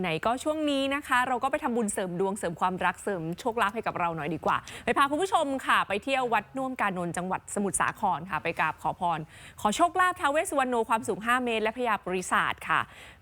ไหนๆก็ช่วงนี้นะคะ เราก็ไปทำบุญเสริมดวงเสริมความรักเสริมโชคลาภให้กับเราหน่อยดีกว่า ไปพาคุณผู้ชมค่ะ ไปเที่ยววัดน่วมกานนท์จังหวัดสมุทรสาครค่ะ ไปกราบขอพร ขอโชคลาภท้าวเวสสุวรรณโนความสูง 5 เมตร และพญาปริศาสตร์ค่ะ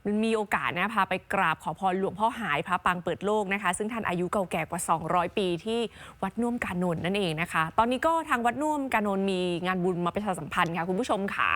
มันมีโอกาสนะพาไปกราบขอพรหลวงพ่อหายพระปางเปิดโลกนะคะ ซึ่งท่านอายุเก่าแก่กว่า 200 ปีที่วัดน่วมกานนท์นั่นเองนะคะ ตอนนี้ก็ทางวัดน่วมกานนท์มีงานบุญมาประชาสัมพันธ์ค่ะคุณผู้ชมค่ะ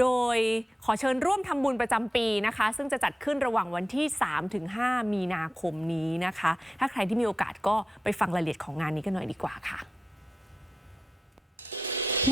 โดยขอเชิญร่วมทำบุญประจำปีนะคะ ซึ่งจะจัดขึ้นระหว่างวันที่3-5 มีนาคมนี้นะคะ ถ้าใครที่มีโอกาสก็ไปฟังรายละเอียดของงานนี้กันหน่อยดีกว่าค่ะ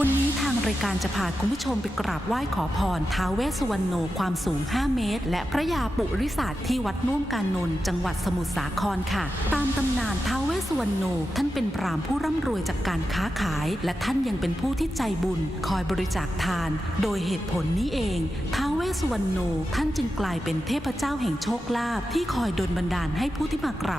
วันนี้ทางรายการจะพาคุณผู้ชมไปกราบไหว้ขอพรท้าวเวสสุวรรณโนความสูง 5 เมตร และพระยาปุริศาสตร์ที่วัดนุ่วมการนนท์จังหวัดสมุทรสาครค่ะ ตามตำนานท้าวเวสสุวรรณโนท่านเป็นพรามผู้ร่ำรวยจากการค้าขาย และท่านยังเป็นผู้ที่ใจบุญ คอยบริจาคทาน โดยเหตุผลนี้เองท้าว สสุวรรณโนท่านจึงกลายเป็นเทพเจ้าแห่งโชคลาภที่คอยดลบันดาลให้ผู้ที่มากรา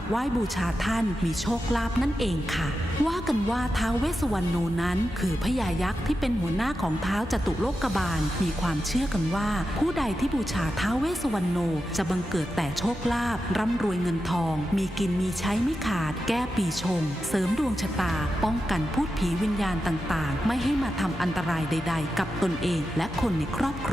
บไหว้บูชาท่านมีโชคลาภนั่นเองค่ะ ว่ากันว่าท้าวเวสสุวรรณโนนั้น คือพญายักษ์ที่เป็นหัวหน้าของเท้าวจตุโลกบาล มีความเชื่อกันว่า ผู้ใดที่บูชาท้าวเวสสุวรรณโนจะบังเกิดแต่โชคลาภร่ำรวยเงินทอง มีกินมีใช้ไม่ขาด แก้ปีชง เสริมดวงชะตา ป้องกันพูดผีวิญญาณต่างๆ ไม่ให้มาทำอันตรายใด ๆ กับตนเองและคนในครอบค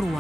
รัว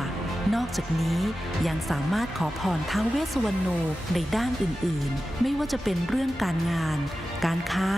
นอกจากนี้ยังสามารถขอพรท้าวเวสสุวรรณโนในด้านอื่นๆ ไม่ว่าจะเป็นเรื่องการงาน การค้า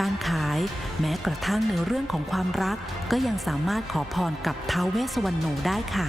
การขาย แม้กระทั่งในเรื่องของความรัก ก็ยังสามารถขอพรกับท้าวเวสสุวรรณโนได้ค่ะ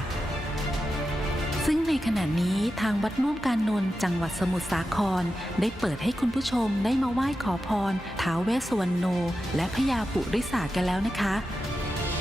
ซึ่งในขณะนี้ทางวัดน่วมการนนท์จังหวัดสมุทรสาคร ได้เปิดให้คุณผู้ชมได้มาไหว้ขอพรท้าวเวสสุวรรณโน และพญาปุริศาสกันแล้วนะคะ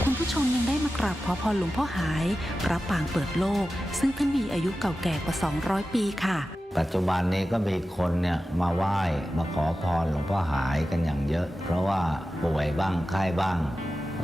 คุณผู้ชมยังได้มากราบขอพรหลวงพ่อหาย พระปางเปิดโลก ซึ่งท่านมีอายุเก่าแก่กว่า 200 ปีค่ะปัจจุบันนี้ก็มีคนเนี่ยมาไหว้มาขอพรหลวงพ่อหายกันอย่างเยอะ เพราะว่าป่วยบ้างไข้บ้าง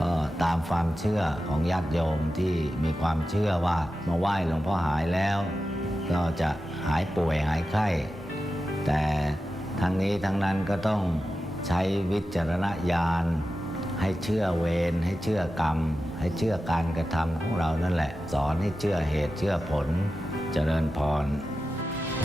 ก็ตามความเชื่อของญาติโยมที่มีความเชื่อว่ามาไหว้หลวงพ่อหายแล้ว ก็จะหายป่วยหายไข้ แต่ทั้งนี้ทั้งนั้นก็ต้องใช้วิจารณญาณ ให้เชื่อเวรให้เชื่อกรรม ให้เชื่อการกระทำของเรานั่นแหละ สอนให้เชื่อเหตุเชื่อผลเจริญพร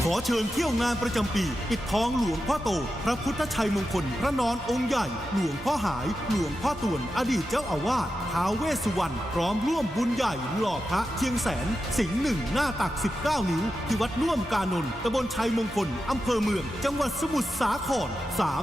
ขอเชิญเที่ยวงานประจำปี ปิดทองหลวงพ่อโต พระพุทธชัยมงคล พระนอนองค์ใหญ่ หลวงพ่อหาย หลวงพ่อต่วน อดีตเจ้าอาวาสท้าวเวสสุวรรณพร้อมร่วมบุญใหญ่หล่อพระเชียงแสน สิงห์หนึ่งหน้าตัก 19 นิ้ว ที่วัดน่วมกานนท์ตำบลชัยมงคลอำเภอเมือง จังหวัดสมุทรสาคร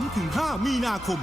3-5 มีนาคม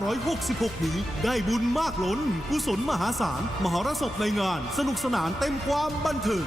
2566 นี้ ได้บุญมากล้น กุศลมหาศาล มหรสพในงาน สนุกสนานเต็มความบันเทิง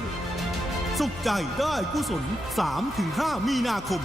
สุขใจได้กุศล 3-5 มีนาคม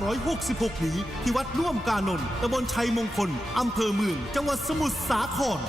2566 นี้ ที่วัดร่วมกานนท์ตำบลชัยมงคล อำเภอเมือง จังหวัดสมุทรสาคร